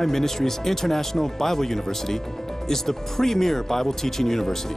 End Time Ministries International Bible University is the premier Bible teaching university,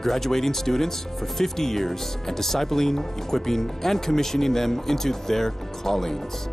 graduating students for 50 years and discipling, equipping, and commissioning them into their callings.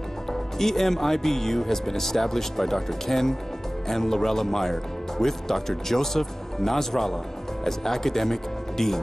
EMIBU has been established by Dr. Ken and Lorella Meyer with Dr. Joseph Nassralla as academic dean.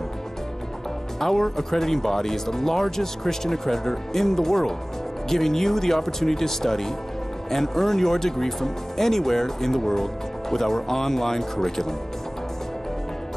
Our accrediting body is the largest Christian accreditor in the world, giving you the opportunity to study and earn your degree from anywhere in the world with our online curriculum.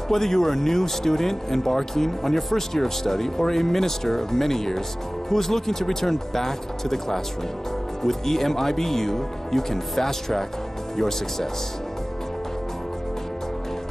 Whether you are a new student embarking on your first year of study or a minister of many years who is looking to return back to the classroom, with EMIBU, you can fast track your success.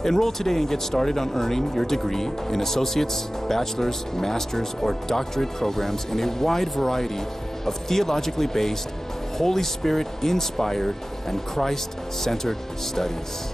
Enroll today and get started on earning your degree in associate's, bachelor's, master's, or doctorate programs in a wide variety of theologically based, Holy Spirit inspired, and Christ centered studies.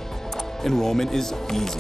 Enrollment is easy.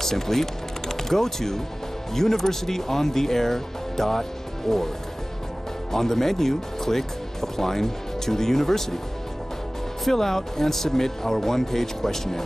Simply go to universityontheair.org. On the menu, click Applying to the University. Fill out and submit our one page questionnaire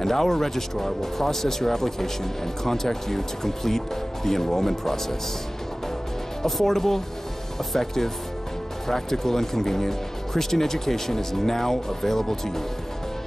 and our registrar will process your application and contact you to complete the enrollment process. Affordable, effective, practical, and convenient, Christian education is now available to you.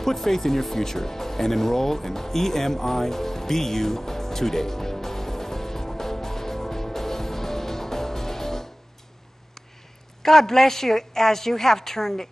Put faith in your future and enroll in EMI BU today. God bless you as you have turned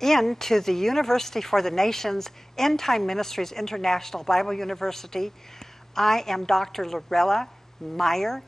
in to the University for the Nations End Time Ministries International Bible University. I am Dr. Lorella Meyer,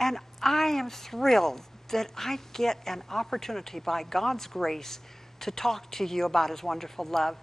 and I am thrilled that I get an opportunity by God's grace to talk to you about His wonderful love.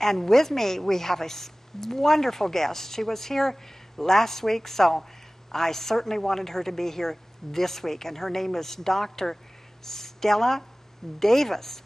And with me, we have a wonderful guest. She was here last week, so I certainly wanted her to be here this week. And her name is Dr. Stella Davis.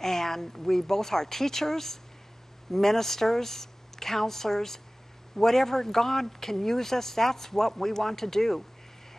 And we both are teachers, ministers, counselors, whatever God can use us, that's what we want to do.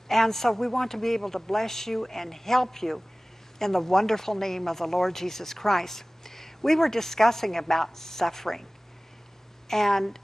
And so we want to be able to bless you and help you in the wonderful name of the Lord Jesus Christ. We were discussing about suffering. And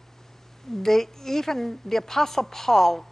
the, even the Apostle Paul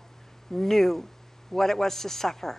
knew what it was to suffer.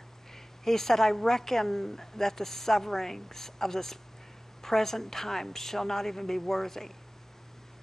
He said, I reckon that the sufferings of this present time shall not even be worthy,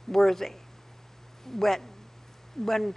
worthy when, when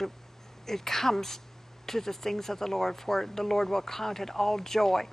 it comes to the things of the Lord, for the Lord will count it all joy,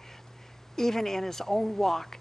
even in his own walk.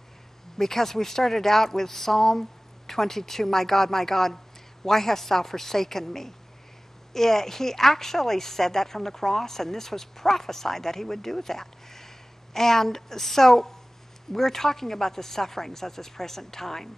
Because we started out with Psalm 22, My God, my God, why hast thou forsaken me? It, he actually said that from the cross, and this was prophesied that he would do that. And so we're talking about the sufferings at this present time.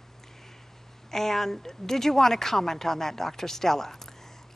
And did you want to comment on that, Dr. Stella?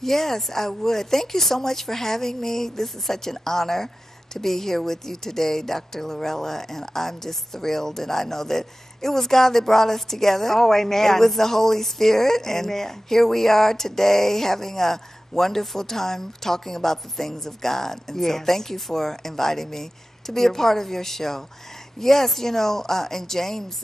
Yes, I would. Thank you so much for having me. This is such an honor to be here with you today, Dr. Lorella, and I'm just thrilled. And I know that it was God that brought us together. Oh, amen. It was the Holy Spirit. Amen. And here we are today having a wonderful time talking about the things of God. And yes. so thank you for inviting me to be You're a part of your show. Yes, you know, uh, in James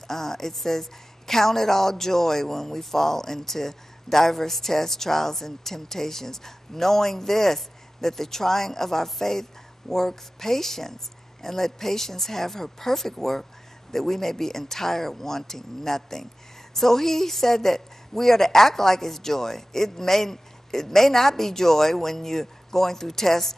uh, it says, Count it all joy when we fall into diverse tests, trials, and temptations, knowing this, that the trying of our faith works patience, and let patience have her perfect work, that we may be entire, wanting nothing. So he said that we are to act like it's joy. It may, it may not be joy when you're going through tests,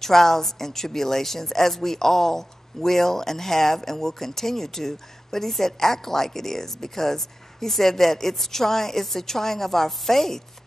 trials, and tribulations, as we all will and have and will continue to. But he said, act like it is, because he said that it's trying it's the trying of our faith.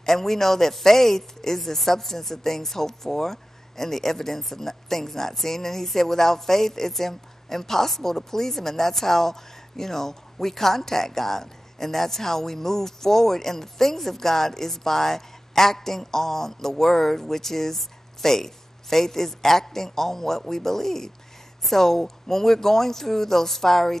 And we know that faith is the substance of things hoped for and the evidence of things not seen. And he said, without faith, it's Im- impossible to please him. And that's how, you know, we contact God. And that's how we move forward in the things of God is by acting on the word, which is faith. Faith is acting on what we believe. So when we're going through those fiery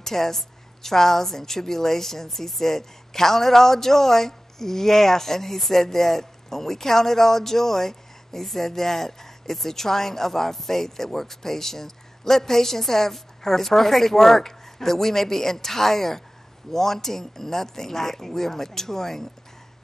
tests, trials, and tribulations, he said, Count it all joy. Yes. And he said that when we count it all joy, he said that it's the trying of our faith that works patience. Let patience have her its perfect, perfect work, that we may be entire, wanting nothing. Lacking We're nothing. maturing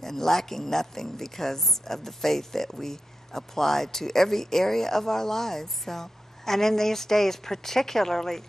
and lacking nothing because of the faith that we apply to every area of our lives. So, And in these days, particularly,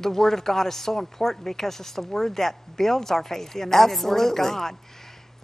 the Word of God is so important because it's the Word that builds our faith, the united Word of Absolutely. God.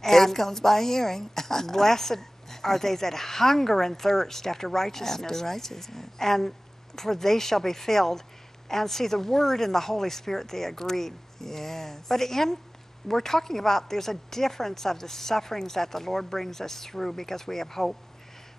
faith comes by hearing blessed are they that hunger and thirst after righteousness, after righteousness. and for they shall be filled. And see, the Word and the Holy Spirit, they agreed. Yes. But in we're talking about there's a difference of the sufferings that the Lord brings us through because we have hope.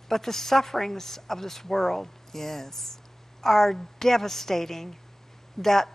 But the sufferings of this world yes. are devastating that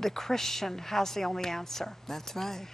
the Christian has the only answer. That's right.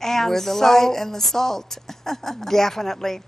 And We're the so, light and the salt. definitely.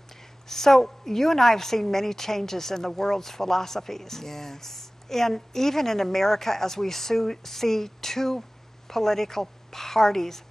So you and I have seen many changes in the world's philosophies. yes. And even in America, as we see two political parties,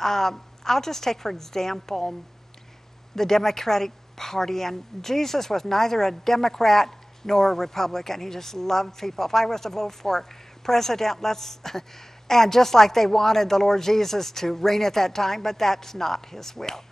um, I'll just take, for example, the Democratic Party. And Jesus was neither a Democrat nor a Republican. He just loved people. If I was to vote for president, let's, and just like they wanted the Lord Jesus to reign at that time, but that's not his will.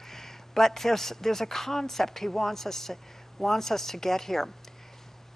But there's, there's a concept he wants us to, wants us to get here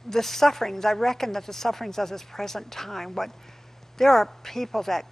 the sufferings, I reckon that the sufferings of this present time, what there are people that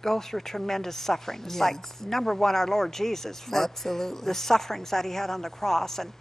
go through tremendous sufferings. Yes. Like number one, our Lord Jesus for Absolutely. the sufferings that he had on the cross and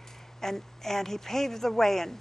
and and he paved the way and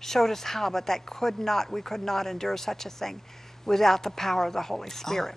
showed us how, but that could not we could not endure such a thing without the power of the Holy Spirit.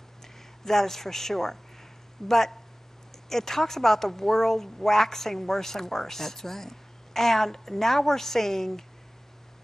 That is for sure. But it talks about the world waxing worse and worse. That's right. And now we're seeing,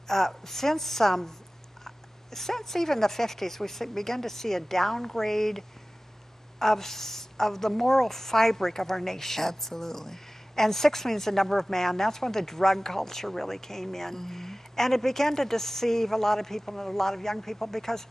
uh, since um, since even the 50s, we see, begin to see a downgrade of of the moral fabric of our nation. Absolutely. And six means the number of man. That's when the drug culture really came in, and it began to deceive a lot of people and a lot of young people because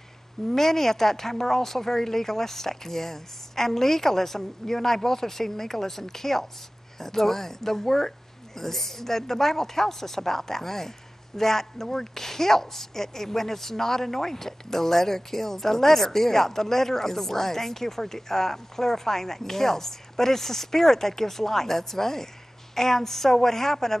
many at that time were also very legalistic. Yes. And legalism, you and I both have seen legalism kills. That's the, right. The word, This- the, the Bible tells us about that. Right. That the word kills it, it- when it's not anointed. The letter kills. The letter, the spirit yeah, the letter of the word. life. Thank you for uh, clarifying that Yes. kills. But it's the spirit that gives life. That's right. And so what happened? uh,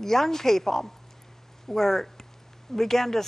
Young people were began to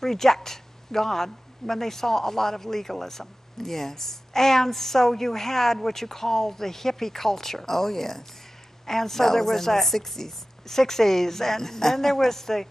reject God when they saw a lot of legalism. Yes. And so you had what you call the hippie culture. Oh yes. And so that there was, was, in a the sixties. 60s, and then there was the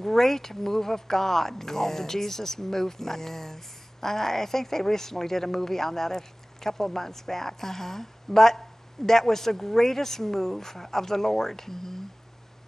great move of God called the Jesus movement. Yes. And I I think they recently did a movie on that a couple of months back. Uh-huh. But that was the greatest move of the Lord Mm-hmm.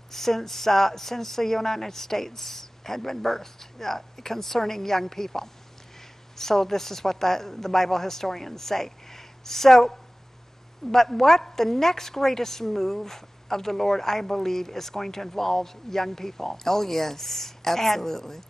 since uh, since the United States had been birthed uh, concerning young people. So this is what the, the Bible historians say. So, but what the next greatest move of the Lord, I believe, is going to involve young people. Oh yes. Absolutely.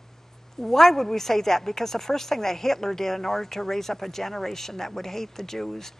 Why would we say that? Because the first thing that Hitler did in order to raise up a generation that would hate the Jews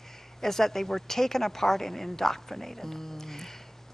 is that they were taken apart and indoctrinated. Mm.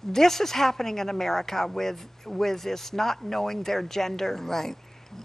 This is happening in America with with this not knowing their gender right.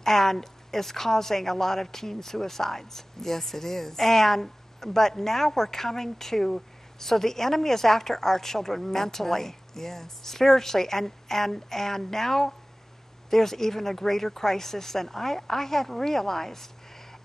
and is causing a lot of teen suicides. Yes, it is. And but now we're coming to so the enemy is after our children mentally right. Yes. spiritually and and and now there's even a greater crisis than I, I had realized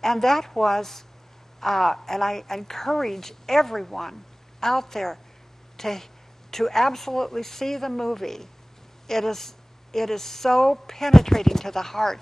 and that was uh, and I encourage everyone out there to to absolutely see the movie it is it is so penetrating to the heart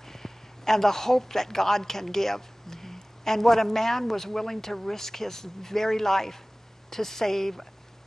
and the hope that God can give mm-hmm. and what a man was willing to risk his very life to save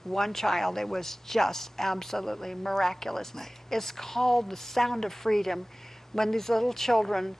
one child. It was just absolutely miraculous. It's called the sound of freedom when these little children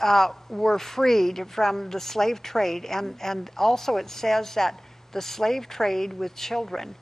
uh, were freed from the slave trade. And, mm-hmm. and also, it says that the slave trade with children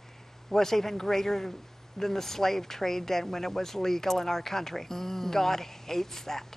was even greater than the slave trade than when it was legal in our country. Mm. God hates that.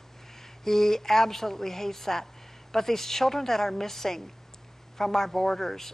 He absolutely hates that. But these children that are missing from our borders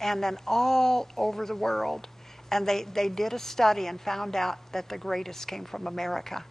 and then all over the world, and they, they did a study and found out that the greatest came from America.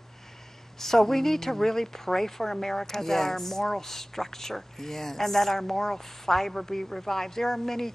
So we need to mm. really pray for America that our moral structure Yes. and that our moral fiber be revived. There are many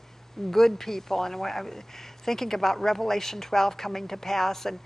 good people. And I was thinking about Revelation 12 coming to pass, and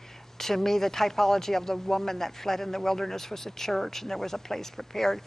to me, the typology of the woman that fled in the wilderness was a church, and there was a place prepared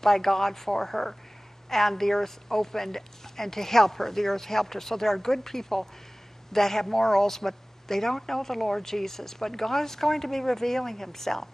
by God for her. And the earth opened, and to help her, the earth helped her. So there are good people that have morals, but they don't know the Lord Jesus. But God is going to be revealing Himself.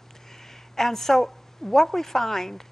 And so, what we find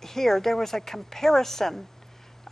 here, there was a comparison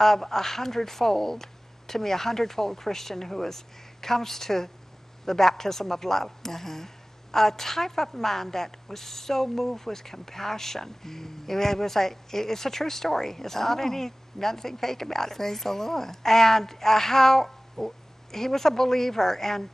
of a hundredfold, to me, a hundredfold Christian who is, comes to the baptism of love. Uh-huh. A type of man that was so moved with compassion. Mm. It, was a, it's a true story. It's oh. not any nothing fake about it. Praise the Lord. And uh, how he was a believer, and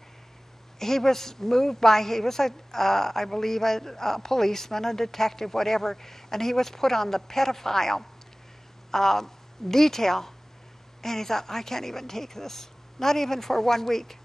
he was moved by he was a uh, I believe a, a, policeman, a detective, whatever, and he was put on the pedophile uh, detail, and he thought I can't even take this, not even for one week.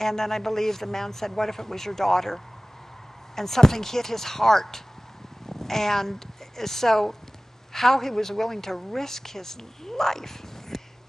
And then I believe the man said, "What if it was your daughter?" And something hit his heart, and so how he was willing to risk his life,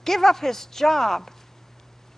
give up his job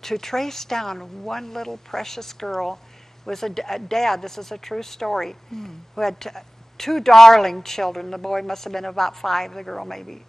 to trace down one little precious girl was a, a dad this is a true story mm. who had t- two darling children the boy must have been about five the girl maybe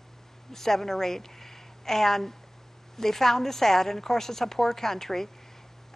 seven or eight and they found this ad and of course it's a poor country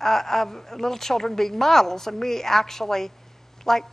uh, of little children being models and we actually like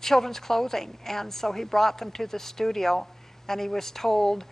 children's clothing and so he brought them to the studio and he was told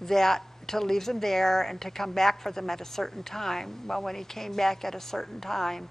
that to leave them there and to come back for them at a certain time. Well, when he came back at a certain time,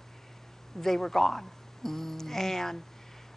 they were gone. Mm. And,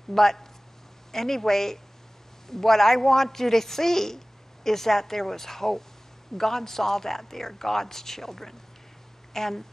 but anyway, what I want you to see is that there was hope. God saw that there, God's children. And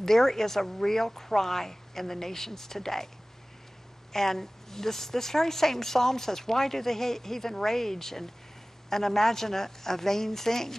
there is a real cry in the nations today. And this, this very same psalm says, Why do the heathen rage and and imagine a, a vain thing.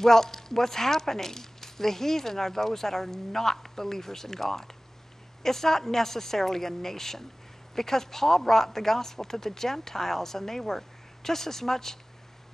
Well, what's happening? The heathen are those that are not believers in God. It's not necessarily a nation because Paul brought the gospel to the Gentiles and they were just as much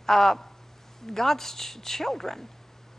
uh, God's ch- children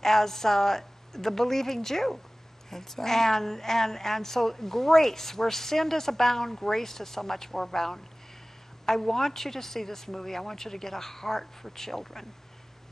as uh, the believing Jew. That's right. And, and, and so grace, where sin is abound, grace is so much more abound. I want you to see this movie. I want you to get a heart for children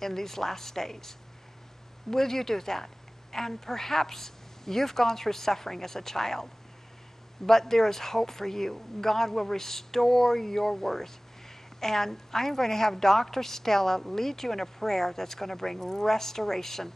in these last days. Will you do that? And perhaps you've gone through suffering as a child, but there is hope for you. God will restore your worth. And I am going to have Dr. Stella lead you in a prayer that's going to bring restoration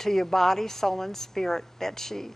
to your body, soul, and spirit that she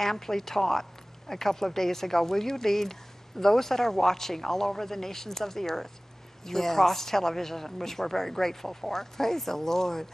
amply taught a couple of days ago. Will you lead? those that are watching all over the nations of the earth through yes. cross television, which we're very grateful for. Praise the Lord.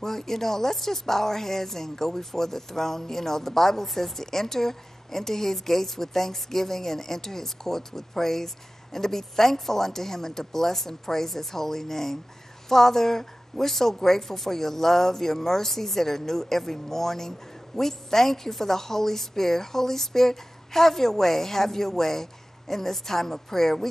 Well, you know, let's just bow our heads and go before the throne. You know, the Bible says to enter into his gates with thanksgiving and enter his courts with praise, and to be thankful unto him and to bless and praise his holy name. Father, we're so grateful for your love, your mercies that are new every morning. We thank you for the Holy Spirit. Holy Spirit, have your way, have your way in this time of prayer. We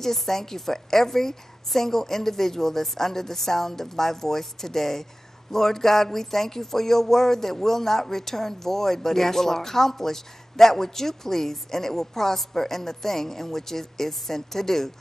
just thank you for every single individual that's under the sound of my voice today. Lord God, we thank you for your word that will not return void, but yes, it will Lord. accomplish that which you please, and it will prosper in the thing in which it is sent to do.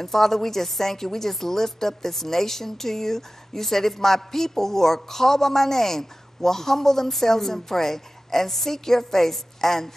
And Father, we just thank you. We just lift up this nation to you. You said, if my people who are called by my name will humble themselves mm. and pray and seek your face, and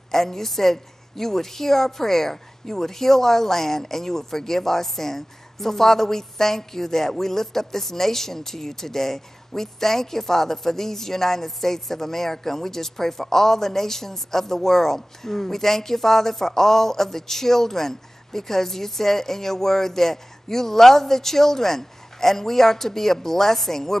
and you said you would hear our prayer you would heal our land and you would forgive our sin. So, mm. Father, we thank you that we lift up this nation to you today. We thank you, Father, for these United States of America, and we just pray for all the nations of the world. Mm. We thank you, Father, for all of the children, because you said in your word that you love the children, and we are to be a blessing. We're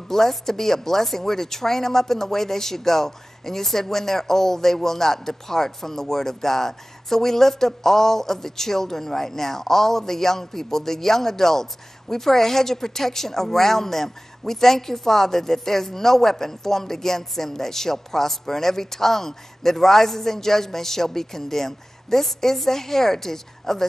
blessed to be a blessing. We're to train them up in the way they should go. And you said, when they're old, they will not depart from the word of God. So we lift up all of the children right now, all of the young people, the young adults. We pray a hedge of protection around mm. them. We thank you, Father, that there's no weapon formed against them that shall prosper, and every tongue that rises in judgment shall be condemned. This is the heritage of the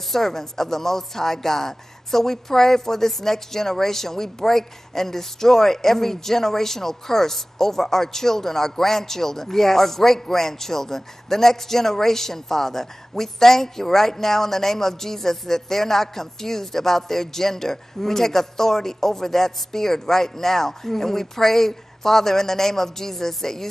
servants of the Most High God. So we pray for this next generation. We break and destroy every mm. generational curse over our children, our grandchildren, yes. our great grandchildren, the next generation, Father. We thank you right now in the name of Jesus that they're not confused about their gender. Mm. We take authority over that spirit right now. Mm-hmm. And we pray, Father, in the name of Jesus, that you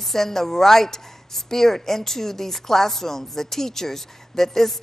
send the right spirit into these classrooms, the teachers, that this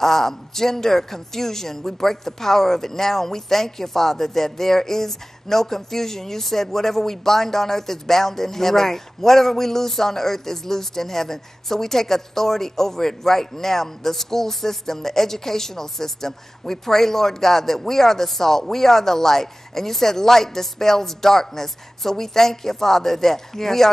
um, gender confusion. We break the power of it now, and we thank you, Father, that there is no confusion. You said, whatever we bind on earth is bound in heaven. Right. Whatever we loose on earth is loosed in heaven. So we take authority over it right now. The school system, the educational system. We pray, Lord God, that we are the salt, we are the light. And you said light dispels darkness. So we thank you, Father, that yes, we are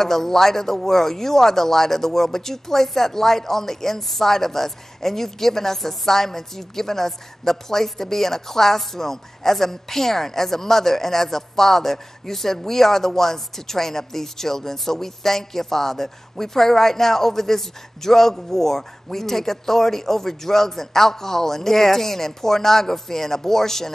Lord. the light of the world. You are the light of the world, but you place that light on the inside of us. And you've given us assignments. You've given us the place to be in a classroom as a parent, as a mother, and as a father. You said we are the ones to train up these children. So we thank you, Father. We pray right now over this drug war. We mm. take authority over drugs and alcohol and nicotine yes. and pornography and abortion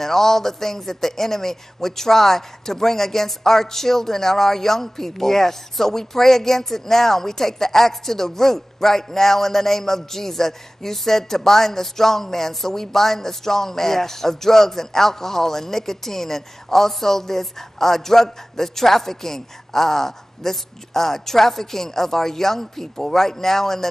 and all the things that the enemy would try to bring against our children and our young people. Yes. So we pray against it now. We take the axe to the root right now in the name of Jesus. You said to bind the strong man. So we bind the strong man yes. of drugs and alcohol and nicotine and also this uh, drug, the trafficking, uh, this uh, trafficking of our young people right now in the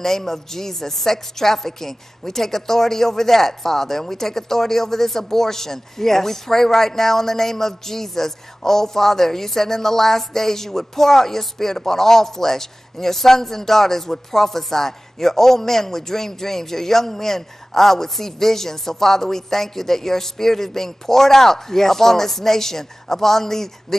name of Jesus, sex trafficking. We take authority over that, Father, and we take authority over this abortion. Yes. And we pray right now in the name of Jesus. Oh, Father, you said in the last days you would pour out your spirit upon all flesh, and your sons and daughters would prophesy. Your old men would dream dreams. Your young men uh, would see visions. So, Father, we thank you that your spirit is being poured out yes, upon Lord. this nation, upon the, the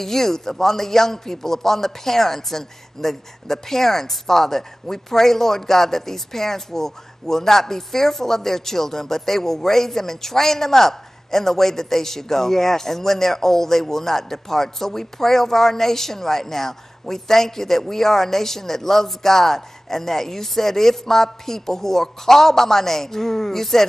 youth, upon the young people, upon the parents and the, the parents, Father. We pray, Lord God, that these parents will, will not be fearful of their children, but they will raise them and train them up in the way that they should go. Yes. And when they're old, they will not depart. So we pray over our nation right now. We thank you that we are a nation that loves God and that you said, if my people who are called by my name, mm. you said,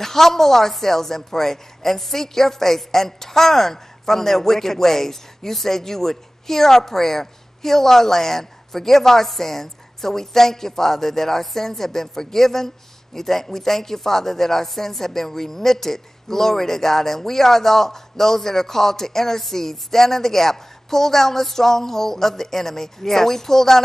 humble ourselves and pray and seek your face and turn from their wicked, wicked ways. ways. You said you would hear our prayer, heal our land, forgive our sins. So we thank you, Father, that our sins have been forgiven. Thank, we thank you, Father, that our sins have been remitted. Glory mm. to God. And we are the, those that are called to intercede, stand in the gap pull down the stronghold of the enemy. Yes. So we pull down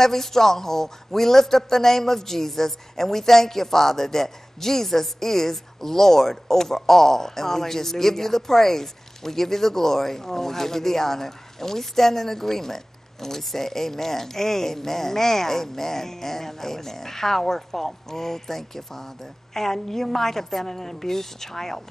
every stronghold. We lift up the name of Jesus, and we thank you, Father, that Jesus is Lord over all. And Hallelujah. we just give you the praise, we give you the glory, oh, and we hallelujah. give you the honor. And we stand in agreement. And we say amen. Amen. Amen. Amen. And that amen. Was powerful. Oh, thank you, Father. And you might have been an abused child.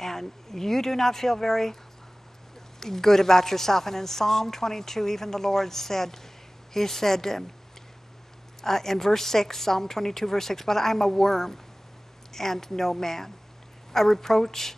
And you do not feel very good about yourself. And in Psalm 22, even the Lord said, He said um, uh, in verse 6, Psalm 22, verse 6, But I'm a worm and no man, a reproach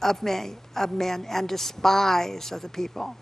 of me, of men, and despise of the people.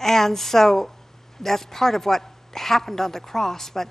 And so that's part of what happened on the cross, but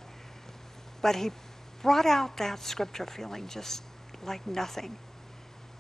but he brought out that scripture feeling just like nothing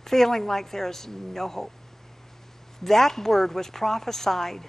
feeling like there's no hope. That word was prophesied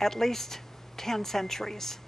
at least 10 centuries.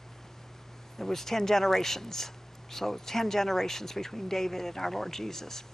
There was 10 generations. So 10 generations between David and our Lord Jesus.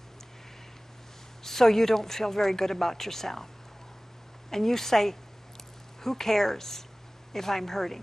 So you don't feel very good about yourself. And you say, who cares if I'm hurting?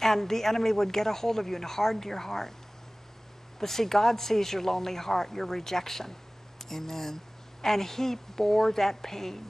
And the enemy would get a hold of you and harden your heart. But see, God sees your lonely heart, your rejection. Amen. And he bore that pain.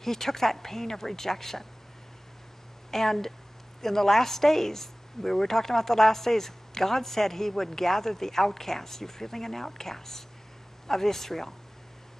He took that pain of rejection. And in the last days, we were talking about the last days, God said he would gather the outcasts. You're feeling an outcast of Israel.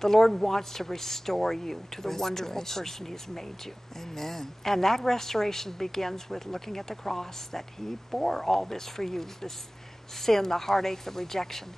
The Lord wants to restore you to the wonderful person he's made you. Amen. And that restoration begins with looking at the cross that he bore all this for you, this sin, the heartache, the rejection.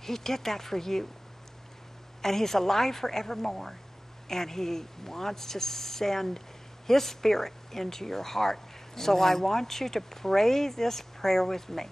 He did that for you. And he's alive forevermore. And he wants to send his spirit into your heart. Amen. So I want you to pray this prayer with me.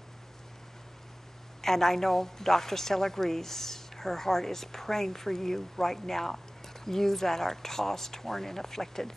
And I know Dr. Stella agrees. Her heart is praying for you right now. You that are tossed, torn, and afflicted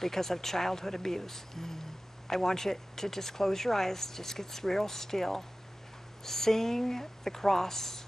because of childhood abuse. Mm. I want you to just close your eyes, just get real still. Seeing the cross,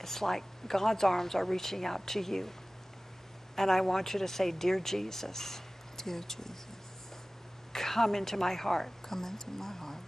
it's like God's arms are reaching out to you. And I want you to say, Dear Jesus, Dear Jesus, come into my heart. come into my heart.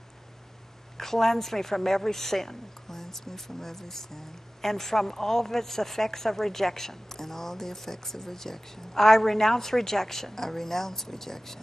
Cleanse me from every sin Cleanse me from every sin and from all of its effects of rejection. and all the effects of rejection. I renounce rejection. I renounce rejection.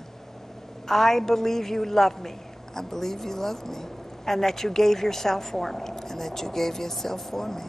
I believe you love me I believe you love me and that you gave yourself for me. and that you gave yourself for me.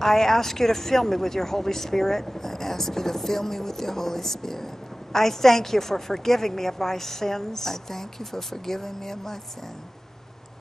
I ask you to fill me with your Holy Spirit. I ask you to fill me with your Holy Spirit. I thank you for forgiving me of my sins, I thank you for forgiving me of my sin,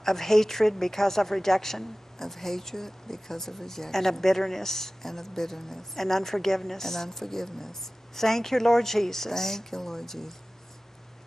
of hatred because of rejection, of hatred because of rejection, and of bitterness and of bitterness and unforgiveness. and unforgiveness. Thank you, Lord Jesus. Thank you, Lord Jesus.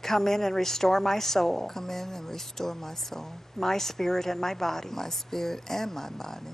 Come in and restore my soul, Come in and restore my soul, my spirit, and my body. my spirit, and my body.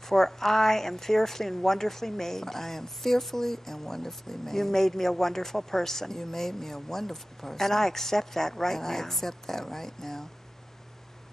For I am fearfully and wonderfully made. For I am fearfully and wonderfully made. You made me a wonderful person. You made me a wonderful person. And I accept that right and now. I accept that right now.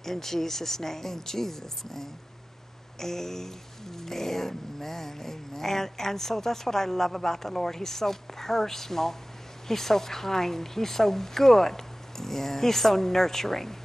In Jesus' name. In Jesus' name. Amen. Amen. Amen. And, and so that's what I love about the Lord. He's so personal. He's so kind. He's so good. yes. He's so nurturing.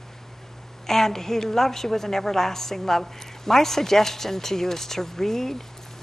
And He loves you with an everlasting love. My suggestion to you is to read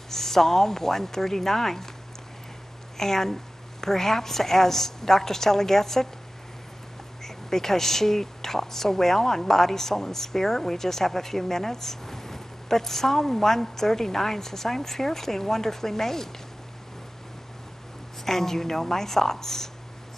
Psalm 139. And perhaps as Dr. Stella gets it, because she taught so well on body, soul, and spirit, we just have a few minutes. But Psalm 139 says, I'm fearfully and wonderfully made. And you know my thoughts.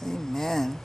Amen.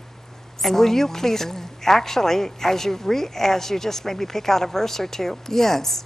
And will you please, actually, as you re, as you just maybe pick out a verse or two, Yes.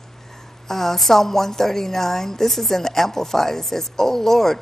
Uh, Psalm 139, this is in the Amplified. It says, O Lord,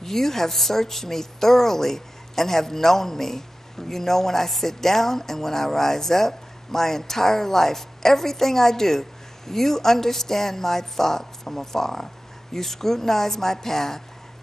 you have searched me thoroughly and have known me. You know when I sit down and when I rise up, my entire life, everything I do. You understand my thought from afar. You scrutinize my path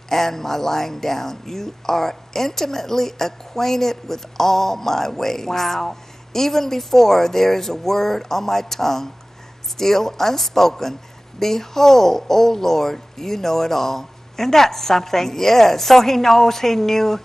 and my lying down. You are intimately acquainted with all my ways. wow, Even before there is a word on my tongue, still unspoken, behold, O Lord, you know it all. isn't that something? Yes. So he knows, he knew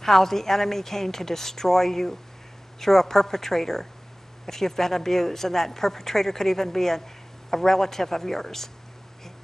how the enemy came to destroy you through a perpetrator if you've been abused, and that perpetrator could even be a, a relative of yours.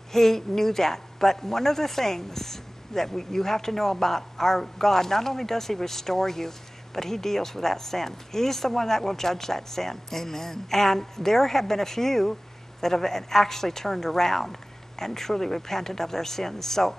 He knew that. But one of the things that we, you have to know about our God, not only does he restore you, but he deals with that sin. He's the one that will judge that sin. Amen. And there have been a few that have actually turned around and truly repented of their sins. So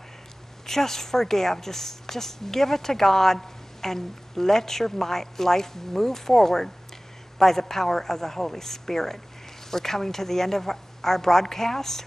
just forgive, just just give it to God and let your life move forward by the power of the Holy Spirit. We're coming to the end of our broadcast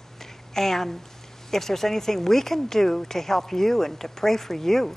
and if there's anything we can do to help you and to pray for you,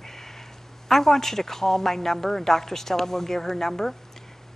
I want you to call my number, and Dr. Stella will give her number.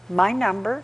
My number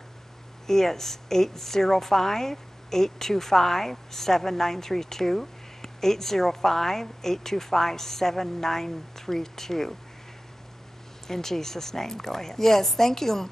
is 805 825 7932. 805 825 7932. In Jesus' name, go ahead. Yes, thank you.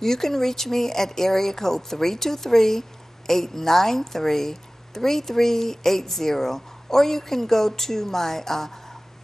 You can reach me at area code 323 893 3380, or you can go to my uh,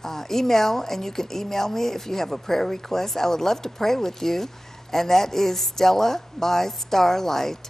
uh, email and you can email me if you have a prayer request. I would love to pray with you, and that is Stella by Starlight.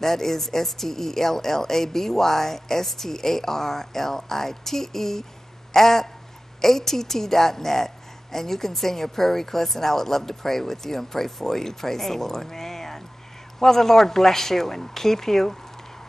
That is S T E L L A B Y S T A R L I T E at att.net. And you can send your prayer requests, and I would love to pray with you and pray for you. Praise the Lord. Amen. Well, the Lord bless you and keep you,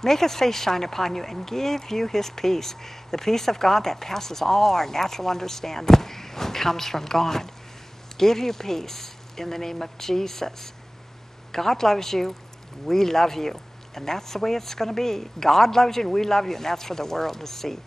make his face shine upon you, and give you his peace. The peace of God that passes all our natural understanding comes from God. Give you peace in the name of Jesus. God loves you, we love you, and that's the way it's going to be. God loves you, and we love you, and that's for the world to see.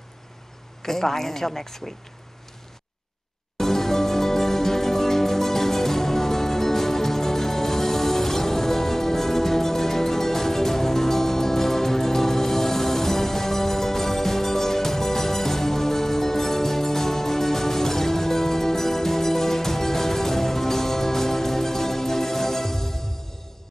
Goodbye Amen. until next week.